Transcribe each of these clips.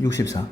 64.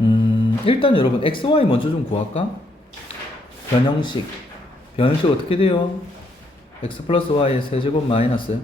음, 일단 여러분 xy 먼저 좀 구할까? 변형식. 변형식 어떻게 돼요? x 플러스 y의 세제곱 마이너스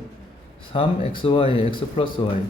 3xy의 x 플러스 y.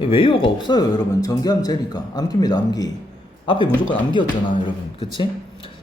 이 외유어가 없어요, 여러분. 전개하면 되니까. 암기입니다, 암기. 앞에 무조건 암기였잖아, 여러분. 그치?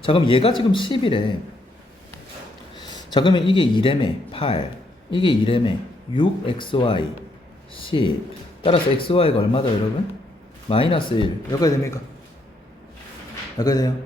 자, 그럼 얘가 지금 10이래. 자, 그러면 이게 2램에 8. 이게 2램에 6xy 10. 따라서 xy가 얼마다, 여러분? 마이너스 1. 여기까지 됩니까? 여기까지 돼요?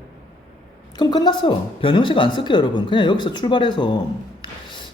그럼 끝났어. 변형식 안 쓸게요, 여러분. 그냥 여기서 출발해서.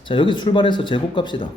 자, 여기서 출발해서 제곱 값이다.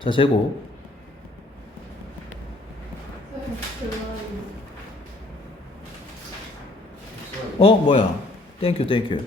자, 제곱. 어 뭐야 땡큐 땡큐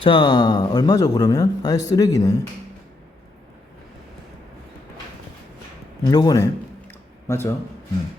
자 얼마죠 그러면 아예 쓰레기네 음, 요거네 맞죠 음.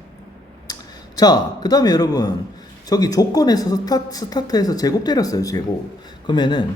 자 그 다음에 여러분 저기 조건에서 스타, 스타 트에서 제곱 때렸어요 제곱 그러면은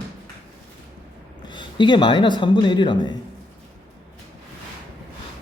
이게 마이너스 3분의 1이라며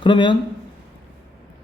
그러면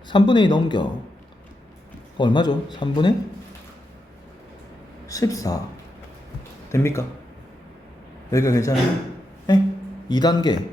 3분의 2 넘겨 얼마죠 3분의 14 됩니까? 여기가 괜찮아요? 네? 2단계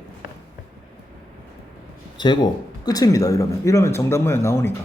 제곱 끝입니다 이러면 이러면 정답 모양 나오니까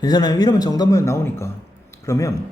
괜찮아요? 이러면 정답 모양 나오니까 그러면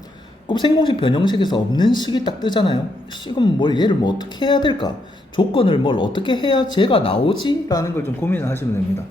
곱셈공식 변형식에서 없는 식이 딱 뜨잖아요 식은 뭘 얘를 뭐 어떻게 해야 될까 조건을 뭘 어떻게 해야 쟤가 나오지? 라는 걸 좀 고민을 하시면 됩니다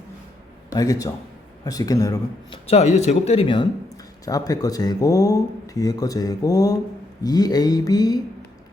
알겠죠? 할 수 있겠나요 여러분? 자 이제 제곱 때리면 자, 앞에 거 제곱, 뒤에 거 제곱, 2ab,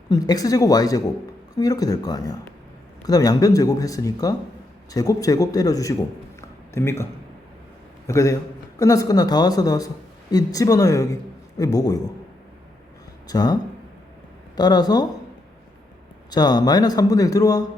그럼 x제곱, y제곱. 그럼 이렇게 될 거 아니야. 그 다음 양변 제곱 했으니까 제곱, 제곱 때려주시고. 됩니까? 이렇게 돼요? 끝났어, 끝났어. 다 왔어, 다 왔어. 이 집어넣어요, 여기. 이게 뭐고, 이거? 자, 따라서, 자, 마이너스 3분의 1 들어와.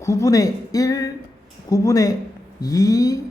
9분의 1, 9분의 2,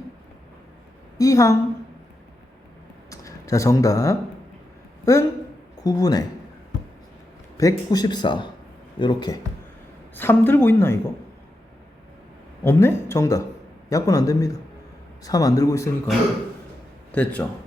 2항. 자, 정답은 9분의 194. 요렇게. 3 들고 있나, 이거? 없네? 정답. 약분 안 됩니다. 3안 들고 있으니까. 됐죠?